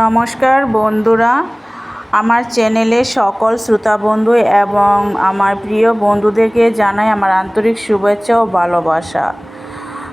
নমস্কার বন্ধুরা, আমার চ্যানেলে সকল শ্রোতা বন্ধু এবং আমার প্রিয় বন্ধুদেরকে জানাই আমার আন্তরিক শুভেচ্ছা ও ভালোবাসা।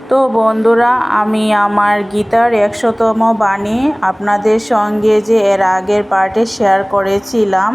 তো বন্ধুরা, আমি আমার গীতার একশোতম বাণী আপনাদের সঙ্গে যে এর আগের পার্টে শেয়ার করেছিলাম,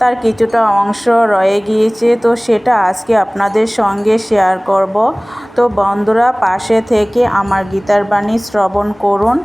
তার কিছুটা অংশ রয়ে গিয়েছে, তো সেটা আজকে আপনাদের সঙ্গে শেয়ার করব। তো বন্ধুরা, পাশে থেকে আমার গীতার বাণী শ্রবণ করুন।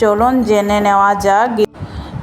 চলুন জেনে নেওয়া যাক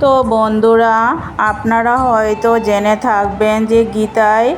তো বন্ধুরা, আপনারা হয়তো জেনে থাকবেন যে গীতায়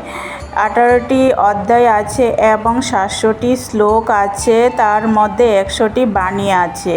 আঠারোটি অধ্যায় আছে এবং সাতশোটি শ্লোক আছে, তার মধ্যে একশোটি বাণী আছে।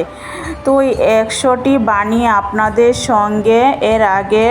তো একশোটি বাণী আপনাদের সঙ্গে, এর আগে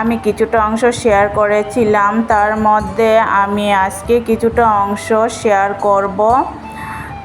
আমি কিছুটা অংশ শেয়ার করেছিলাম, তার মধ্যে আমি আজকে কিছুটা অংশ শেয়ার করব।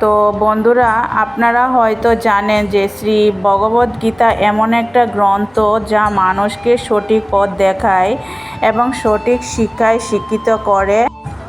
তো বন্ধুরা, আপনারা হয়তো জানেন যে শ্রী ভগবদ্গীতা এমন একটা গ্রন্থ যা মানুষকে সঠিক পথ দেখায় এবং সঠিক শিক্ষায় শিক্ষিত করে।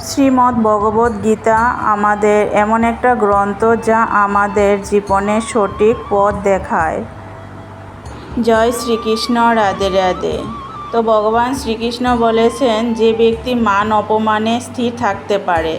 শ্রীমদ্ ভগবদ্গীতা আমাদের এমন একটা গ্রন্থ যা আমাদের জীবনে সঠিক পথ দেখায়। জয় শ্রীকৃষ্ণ, রাধে রাধে। তো ভগবান শ্রীকৃষ্ণ বলেছেন, যে ব্যক্তি মান অপমানে স্থির থাকতে পারে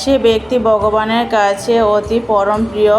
সে ব্যক্তি ভগবানের কাছে অতি পরম প্রিয়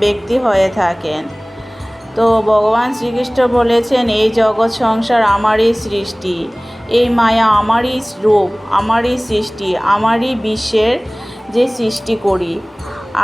ব্যক্তি হয়ে থাকেন। তো ভগবান শ্রীকৃষ্ণ বলেছেন, এই জগৎ সংসার আমারই সৃষ্টি। এই মায়া আমারই রূপ, আমারই সৃষ্টি, আমারই বিশ্বের যে সৃষ্টি করি।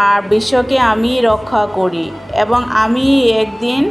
আর বিশ্বকে আমি রক্ষা করি এবং আমি একদিন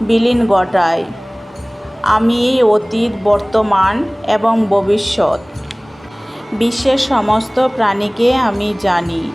বিলীন ঘটাই। আমি অতীত, বর্তমান এবং ভবিষ্যৎ। বিশ্বের সমস্ত প্রাণীকে আমি জানি।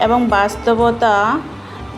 এবং বাস্তবতা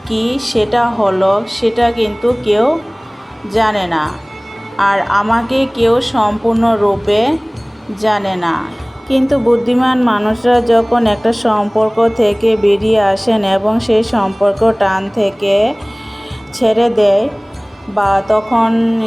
কি সেটা হলো, সেটা কিন্তু কেউ জানে না। আর আমাকে কেউ সম্পূর্ণরূপে জানে না। কিন্তু বুদ্ধিমান মানুষরা যখন একটা সম্পর্ক থেকে বেরিয়ে আসেন এবং সেই সম্পর্ক টান থেকে ছেড়ে দেয় বা তখন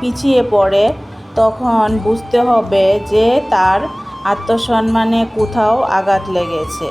পিছিয়ে পড়ে, তখন বুঝতে হবে যে তার আত্মসম্মানে কোথাও আঘাত লেগেছে।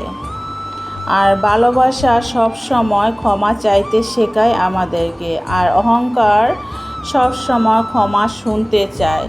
আর ভালোবাসা সব সময় ক্ষমা চাইতে শেখায় আমাদেরকে, আর অহংকার সব সময় ক্ষমা শুনতে চায়।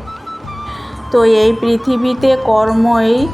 তো এই পৃথিবীতে কর্মই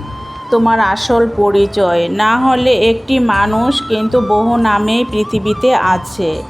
তোমার আসল পরিচয়। না হলে একটি মানুষ কিন্তু বহু নামেই পৃথিবীতে আছে।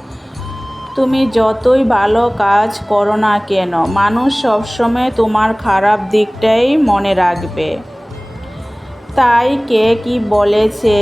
তুমি যতই ভালো কাজ করো না কেন, মানুষ সবসময় তোমার খারাপ দিকটাই মনে রাখবে। তাই কে কি বলেছে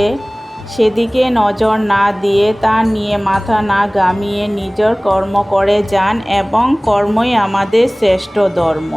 সেদিকে নজর না দিয়ে তা নিয়ে মাথা না গামিয়ে নিজের কর্ম করে যান এবং কর্মই আমাদের শ্রেষ্ঠ ধর্ম।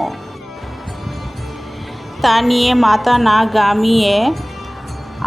তা নিয়ে মাথা না গামিয়ে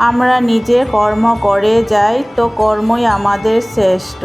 আমরা নিজে কর্ম করে যাই তো কর্মই আমাদের শ্রেষ্ঠ।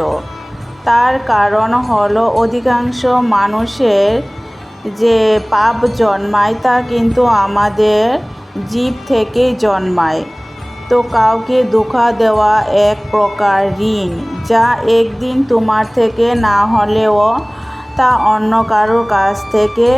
তার কারণ হলো অধিকাংশ মানুষের যে পাপ জন্মায় তা কিন্তু আমাদের জীব থেকেই জন্মায়। তো কাউকে ধোঁকা দেওয়া এক প্রকার ঋণ, যা একদিন তোমার থেকে না হলেও তা অন্য কারোর কাছ থেকে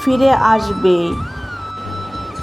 ফিরে আসবেই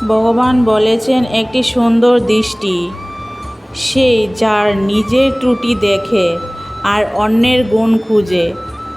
ভগবান বলেছেন, একটি সুন্দর দৃষ্টি। সেই যার নিজের ত্রুটি দেখে আর অন্যের গুণ খুঁজে,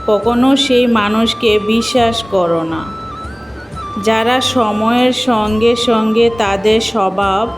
কখনো সেই মানুষকে বিশ্বাস করো না। যারা সময়ের সঙ্গে সঙ্গে তাদের স্বভাব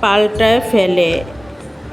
পাল্টায় ফেলে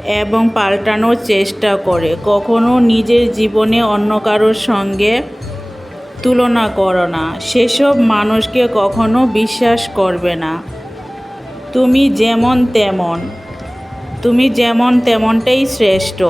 এবং পাল্টানোর চেষ্টা করে, কখনো নিজের জীবনে অন্য কারোর সঙ্গে তুলনা করো না। সেসব মানুষকে কখনো বিশ্বাস করবে না। তুমি যেমন তেমন, তুমি যেমন তেমনটাই শ্রেষ্ঠ।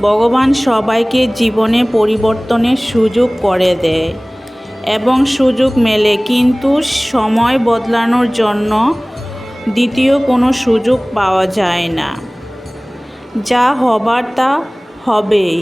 ভগবান সবাইকে জীবনে পরিবর্তনের সুযোগ করে দেয়। এবং সুযোগ মেলে, কিন্তু সময় বদলানোর জন্য দ্বিতীয় কোনো সুযোগ পাওয়া যায় না। যা হবার তা হবেই,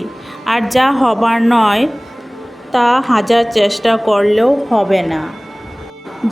আর যা হবার নয় তা হাজার চেষ্টা করলেও হবে না।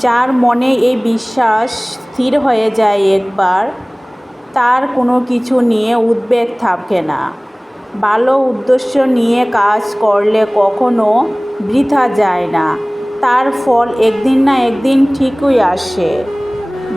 যার মনে এই বিশ্বাস স্থির হয়ে যায় একবার, তার কোনো কিছু নিয়ে উদ্বেগ থাকে না। ভালো উদ্দেশ্য নিয়ে কাজ করলে কখনো বৃথা যায় না। তার ফল একদিন না একদিন ঠিকই আসে।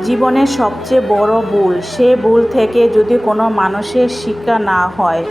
জীবনের সবচেয়ে বড় ভুল, সে ভুল থেকে যদি কোনো মানুষের শিক্ষা না হয়,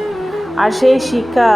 আর সেই শিক্ষা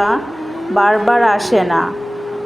বারবার আসে না,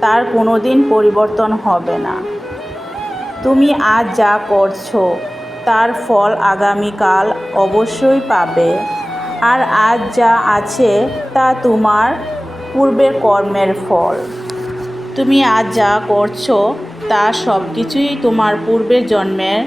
তার কোনো দিন পরিবর্তন হবে না। তুমি আজ যা করছ, তার ফল আগামীকাল অবশ্যই পাবে। আর আজ যা আছে তা তোমার পূর্বের কর্মের ফল। তুমি আজ যা করছ, তা সব কিছুই তোমার পূর্বের জন্মের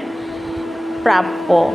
প্রাপ্য।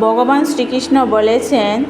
ভগবান শ্রীকৃষ্ণ বলেছেন,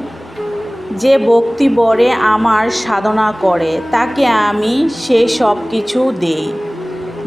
যে ভক্তি বরে আমার সাধনা করে, তাকে আমি সে সব কিছু দেই।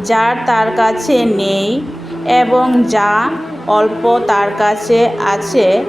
যার তার কাছে নেই এবং যা অল্প তার কাছে আছে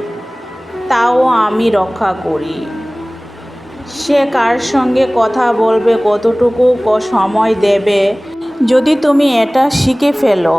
তাও আমি রক্ষা করি। সে কার সঙ্গে কথা বলবে, কতটুকু সময় দেবে, যদি তুমি এটা শিখে ফেলো,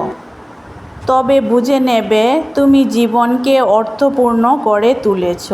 তবে বুঝে নেবে তুমি জীবনকে অর্থপূর্ণ করে তুলেছ।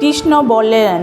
কৃষ্ণ বলেন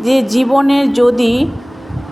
যে, জীবনের যদি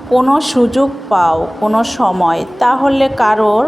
কোনো সুযোগ পাও, কোনো সময়, তাহলে কারোর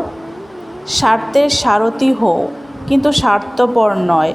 স্বার্থের সারথি হও, কিন্তু স্বার্থপর নয়।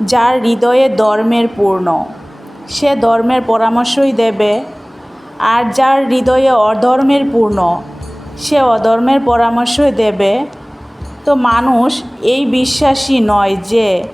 যার হৃদয়ে ধর্মের পূর্ণ। সে ধর্মের পরামর্শই দেবে আর যার হৃদয়ে অধর্মের পূর্ণ, সে অধর্মের পরামর্শই দেবে। তো মানুষ এই বিশ্বাসী নয় যে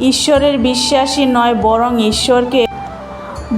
ঈশ্বরের বিশ্বাসী নয় বরং ঈশ্বরকে,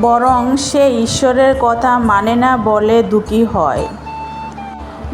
বরং সে ঈশ্বরের কথা মানে না বলে দুঃখী হয়।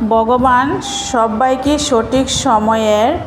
ভগবান সবাইকে সঠিক সময়ের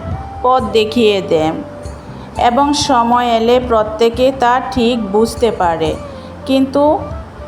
পথ দেখিয়ে দেন। এবং সময় এলে প্রত্যেকে তা ঠিক বুঝতে পারে। কিন্তু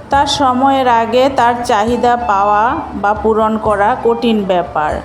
তার সময়ের আগে তার চাহিদা পাওয়া বা পূরণ করা কঠিন ব্যাপার।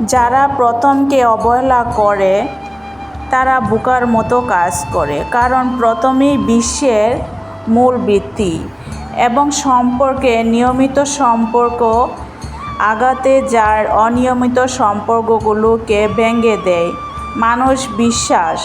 যারা প্রথমকে অবহেলা করে, তারা বোকার মতো কাজ করে। কারণ প্রথমেই বিশ্বের মূল বৃত্তি এবং সম্পর্কে নিয়মিত সম্পর্ক আঘাতে যার অনিয়মিত সম্পর্কগুলোকে ভেঙে দেয়। মানুষ বিশ্বাস।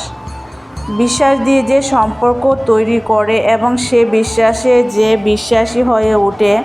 বিশ্বাস দিয়ে যে সম্পর্ক তৈরি করে এবং সে বিশ্বাসে যে বিশ্বাসী হয়ে ওঠে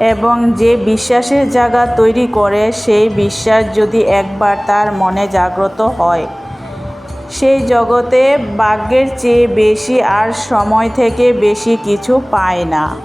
এবং যে বিশ্বাসের জায়গা তৈরি করে, সেই বিশ্বাস যদি একবার তার মনে জাগ্রত হয়, সেই জগতে ভাগ্যের চেয়ে বেশি আর সময় থেকে বেশি কিছু পায় না।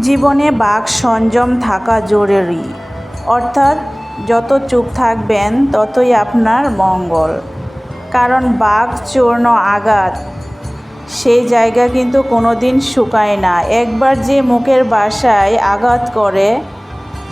জীবনে বাক সংযম থাকা জরুরি। অর্থাৎ যত চুপ থাকবেন, ততই আপনার মঙ্গল। কারণ বাঘ চূর্ণ আঘাত, সেই জায়গা কিন্তু কোনো দিন শুকায় না। একবার যে মুখের বাসায় আঘাত করে,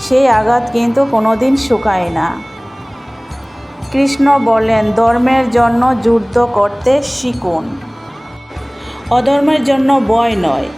সেই আঘাত কিন্তু কোনো দিন শুকায় না। কৃষ্ণ বলেন, ধর্মের জন্য যুদ্ধ করতে শিখুন। অধর্মের জন্য ভয় নয়,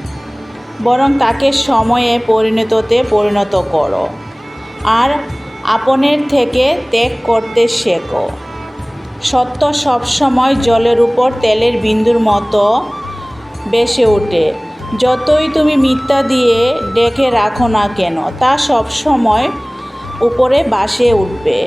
বরং তাকে সময়ে পরিণততে পরিণত করো। আর আপনের থেকে ত্যাগ করতে শেখো। সত্য সবসময় জলের উপর তেলের বিন্দুর মতো বেসে ওঠে। যতই তুমি মিথ্যা দিয়ে ডেকে রাখো না কেন, তা সবসময় উপরে বাসে উঠবে।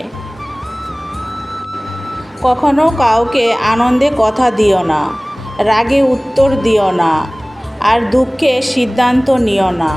কখনো কাউকে আনন্দে কথা দিও না, রাগে উত্তর দিও না, আর দুঃখে সিদ্ধান্ত নিও না।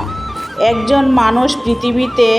একজন মানুষ পৃথিবীতে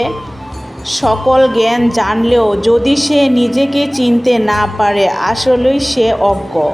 সকল জ্ঞান জানলেও যদি সে নিজেকে চিনতে না পারে, আসলেই সে অজ্ঞ।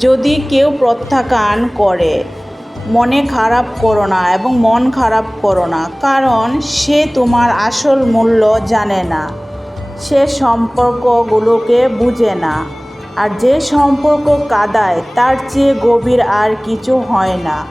যদি কেউ প্রত্যাখ্যান করে, মনে খারাপ করো না এবং মন খারাপ করো না, কারণ সে তোমার আসল মূল্য জানে না। সে সম্পর্কগুলোকে বুঝে না। আর যে সম্পর্ক কাদায়, তার চেয়ে গভীর আর কিছু হয় না।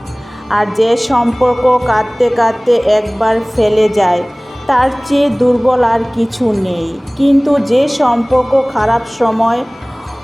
আর যে সম্পর্ক কাঁদতে কাঁদতে একবার ফেলে যায় তার চেয়ে দুর্বল আর কিছু নেই। কিন্তু যে সম্পর্ক খারাপ সময়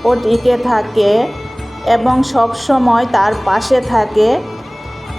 ও টিকে থাকে এবং সব সময় তার পাশে থাকে,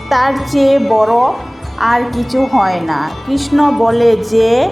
তার চেয়ে বড় আর কিছু হয় না। কৃষ্ণ বলে যে,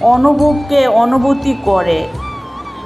অনুভবকে অনুভূতি করে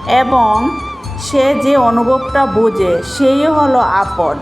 এবং সে যে অনুভবটা বোঝে, সেই হলো আপদ।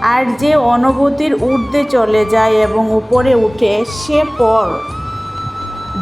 আর যে অনুভূতির ঊর্ধ্বে চলে যায় এবং উপরে উঠে, সে পর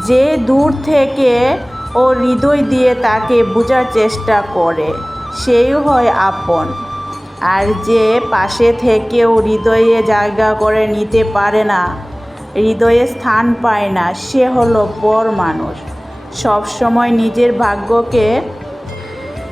যে দূর থেকে ও হৃদয় দিয়ে তাকে বোঝার চেষ্টা করে সেই হয় আপন। আর যে পাশে থেকেও হৃদয়ে জায়গা করে নিতে পারে না, হৃদয়ে স্থান পায় না, সে হলো পর মানুষ। সবসময় নিজের ভাগ্যকে,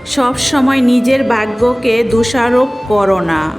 সবসময় নিজের ভাগ্যকে দোষারোপ করো না।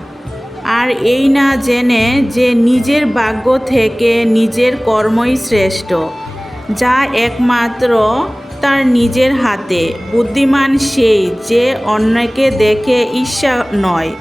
আর এই না জেনে যে নিজের ভাগ্য থেকে নিজের কর্মই শ্রেষ্ঠ যা একমাত্র তার নিজের হাতে। বুদ্ধিমান সেই যে অন্যকে দেখে ঈর্ষা নয়,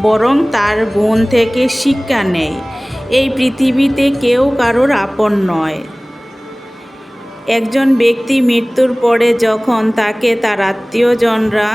বরং তার গুণ থেকে শিক্ষা নেয়। এই পৃথিবীতে কেউ কারোর আপন নয়। একজন ব্যক্তি মৃত্যুর পরে যখন তাকে তার আত্মীয়জনরা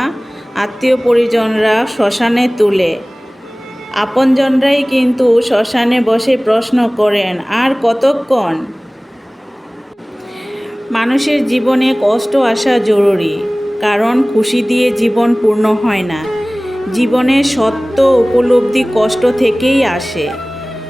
আত্মীয় পরিজনরা শ্মশানে তুলে, আপনজনরাই কিন্তু শ্মশানে বসে প্রশ্ন করেন, আর কতক্ষণ? মানুষের জীবনে কষ্ট আসা জরুরি, কারণ খুশি দিয়ে জীবন পূর্ণ হয় না। জীবনের সত্য উপলব্ধি কষ্ট থেকেই আসে।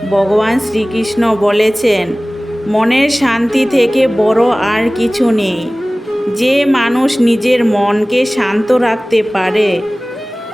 ভগবান শ্রীকৃষ্ণ বলেছেন, মনের শান্তি থেকে বড় আর কিছু নেই। যে মানুষ নিজের মনকে শান্ত রাখতে পারে,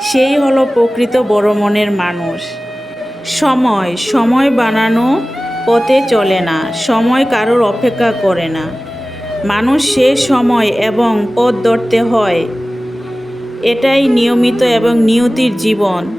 সেই হলো প্রকৃত বড় মনের মানুষ। সময় সময় বানানো পথে চলে না, সময় কারোর অপেক্ষা করে না। মানুষ সে সময় এবং পথ ধরতে হয়। এটাই নিয়মিত এবং নিয়তির জীবন।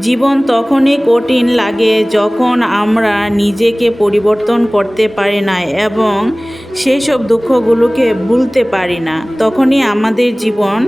জীবন তখনই কঠিন লাগে যখন আমরা নিজেকে পরিবর্তন করতে পারি না এবং সেই সব দুঃখগুলোকে ভুলতে পারি না। তখনই আমাদের জীবন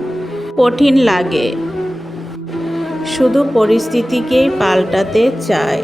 কঠিন লাগে। শুধু পরিস্থিতিকেই পাল্টাতে চায়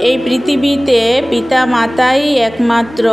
এই পৃথিবীতে পিতা মাতাই একমাত্র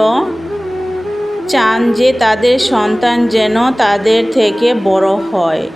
চান যে তাদের সন্তান যেন তাদের থেকে বড় হয়।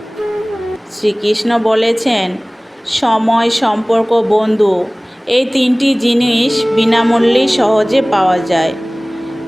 শ্রীকৃষ্ণ বলেছেন, সময়, সম্পর্ক, বন্ধু, এই তিনটি জিনিস বিনামূল্যে সহজে পাওয়া যায়।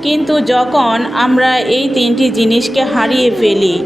কিন্তু যখন আমরা এই তিনটি জিনিসকে হারিয়ে ফেলি,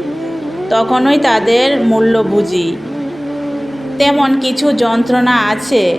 তখনই তাদের মূল্য বুঝি। তেমন কিছু যন্ত্রণা আছে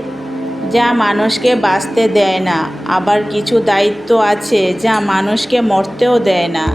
যা মানুষকে বাঁচতে দেয় না, আবার কিছু দায়িত্ব আছে যা মানুষকে মরতেও দেয় না।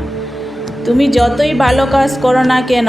তুমি যতই ভালো কাজ করো না কেন,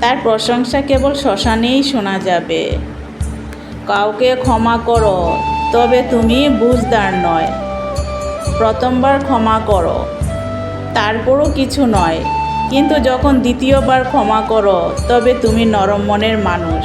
তার প্রশংসা কেবল শ্মশানেই শোনা যাবে। কাউকে ক্ষমা করো, তবে তুমি বুঝদার নয়। প্রথমবার ক্ষমা করো, তারপরও কিছু নয়। কিন্তু যখন দ্বিতীয়বার ক্ষমা করো, তবে তুমি নরম মনের মানুষ।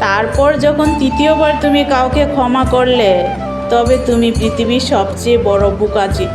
তারপর যখন তৃতীয়বার তুমি কাউকে ক্ষমা করলে, তবে তুমি পৃথিবীর সবচেয়ে বড় বুকাচি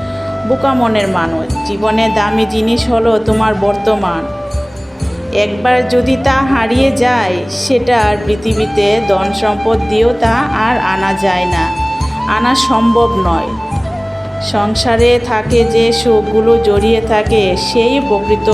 বুকা মনের মানুষ। জীবনে দামি জিনিস হলো তোমার বর্তমান। একবার যদি তা হারিয়ে যায়, সেটা আর পৃথিবীতে ধন সম্পদ দিয়েও তা আর আনা যায় না। আনা সম্ভব নয়। সংসারে থাকে যে সুখগুলো জড়িয়ে থাকে, সেই প্রকৃত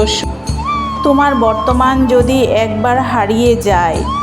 তোমার বর্তমান যদি একবার হারিয়ে যায়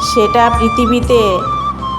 সেটা পৃথিবীতে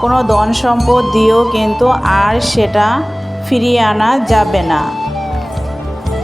কোনো ধন সম্পদ দিয়েও কিন্তু আর সেটা ফিরিয়ে আনা যাবে না।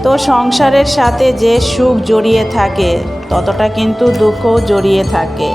তো সংসারের সাথে যে সুখ জড়িয়ে থাকে, ততটা কিন্তু দুঃখও জড়িয়ে থাকে।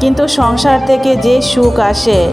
কিন্তু সংসার থেকে যে সুখ আসে,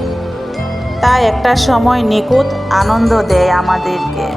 তা একটা সময় নিখুঁত আনন্দ দেয় আমাদেরকে।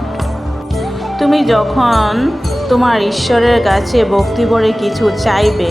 তুমি যখন তোমার ঈশ্বরের কাছে ভক্তি ভরে কিছু চাইবে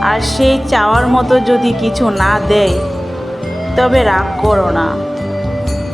আর সেই চাওয়ার মতো যদি কিছু না দেয়, তবে রাগ করো না।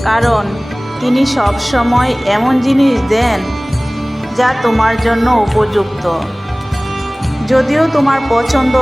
কারণ তিনি সব সময় এমন জিনিস দেন যা তোমার জন্য উপযুক্ত। যদিও তোমার পছন্দ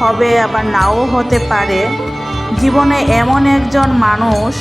হবে, আবার নাও হতে পারে। জীবনে এমন একজন মানুষ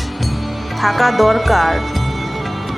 থাকা দরকার,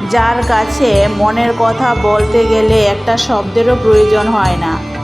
যার কাছে মনের কথা বলতে গেলে একটা শব্দেরও প্রয়োজন হয় না।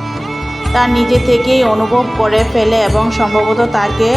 তা নিজে থেকেই অনুভব করে ফেলে এবং সম্ভবত তাকে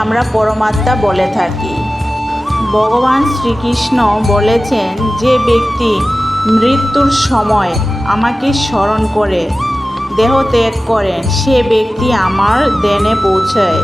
আমরা পরমাত্মা বলে থাকি। ভগবান শ্রীকৃষ্ণ বলেছেন, যে ব্যক্তি মৃত্যুর সময় আমাকে স্মরণ করে, দেহ ত্যাগ করেন সে ব্যক্তি আমার দেনে পৌঁছায়।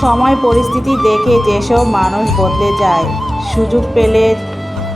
সময় পরিস্থিতি দেখে যেসব মানুষ বদলে যায়, সুযোগ পেলে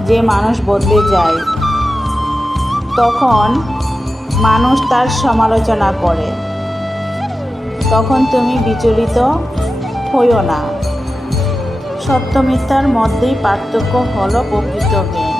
যে মানুষ বদলে যায়, তখন মানুষ তার সমালোচনা করে। তখন তুমি বিচলিত হইও না। সত্য মিথ্যার মধ্যেই পার্থক্য হলো প্রকৃত জ্ঞান।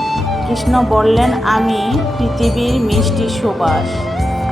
কৃষ্ণ বললেন, আমি পৃথিবীর মিষ্টি সুবাস।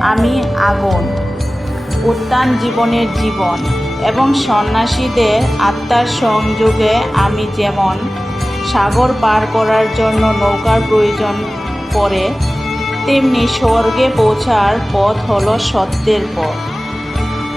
আমি আগুন উত্তান জীবনের জীবন এবং সন্ন্যাসীদের আত্মার সংযোগে আমি যেমন সাগর পার করার জন্য নৌকার প্রয়োজন পড়ে তেমনি স্বর্গে পৌঁছার পথ হল সত্যের পথ।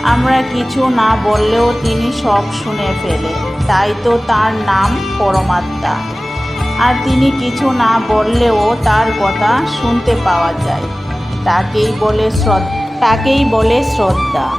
আমরা কিছু না বললেও তিনি সব শুনে ফেলে। তাই তো তার নাম পরমাত্মা। আর তিনি কিছু না বললেও তার কথা শুনতে পাওয়া যায়। তাকেই বলে তাকেই বলে শ্রদ্ধা।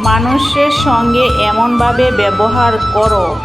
মানুষের সঙ্গে এমনভাবে ব্যবহার করো,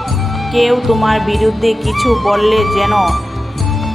কেউ তোমার বিরুদ্ধে কিছু বললে যেন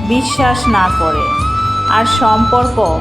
বিশ্বাস না করে। আর সম্পর্ক।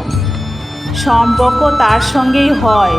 সম্পর্ক তার সঙ্গেই হয়।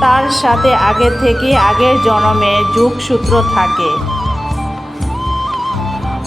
তার সাথে আগে থেকে আগের জন্মে যুগসূত্র থাকে।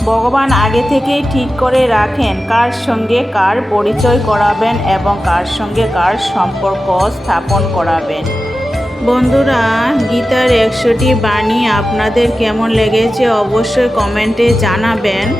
ভগবান আগে থেকেই ঠিক করে রাখেন কার সঙ্গে কার পরিচয় করাবেন এবং কার সঙ্গে কার সম্পর্ক স্থাপন করাবেন। বন্ধুরা, গীতার একশোটি বাণী আপনাদের কেমন লেগেছে অবশ্যই কমেন্টে জানাবেন।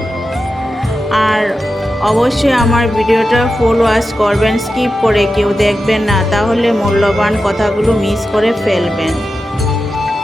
আর অবশ্যই আমার ভিডিওটা ফুল ওয়াচ করবেন, স্কিপ করে কেউ দেখবেন না। তাহলে মূল্যবান কথাগুলো মিস করে ফেলবেন।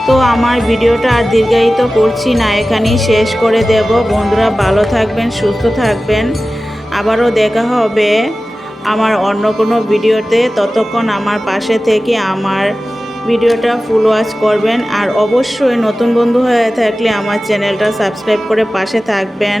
তো আমার ভিডিওটা আর দীর্ঘায়িত করছি না, এখানেই শেষ করে দেব। বন্ধুরা ভালো থাকবেন, সুস্থ থাকবেন। আবারও দেখা হবে আমার অন্য কোনো ভিডিওতে। ততক্ষণ আমার পাশে থেকে আমার ভিডিওটা ফুল ওয়াচ করবেন। আর অবশ্যই নতুন বন্ধু হয়ে থাকলে আমার চ্যানেলটা সাবস্ক্রাইব করে পাশে থাকবেন।